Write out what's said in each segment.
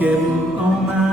เก็บเอามา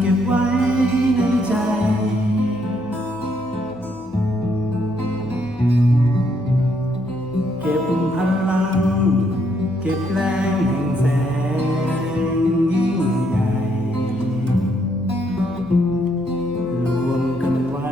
เก็บไว้ในใจ เก็บพลัง เก็บแรงแห่งแสงยิ่งใหญ่ รวมกันไว้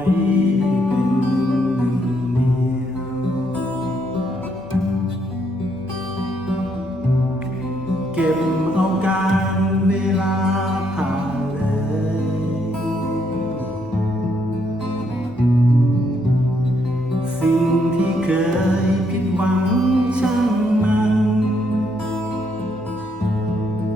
เป็นหนึ่งเดียว เก็บ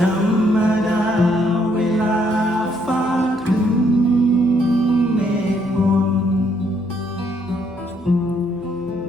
ธรรมดาเวลาฟ้าครึ้มเมฆมน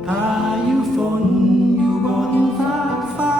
พายุฝนอยู่บนฟากฟ้า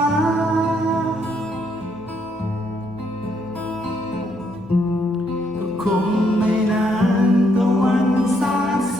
ก็คงไม่นานตะวันสาดแส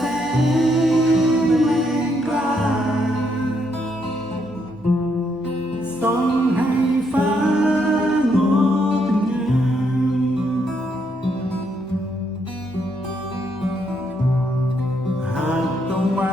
งแรงกล้าสอง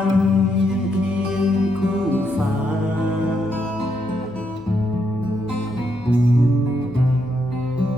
ตะวันยังเคียงคู่ฟ้า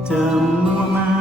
จอมอง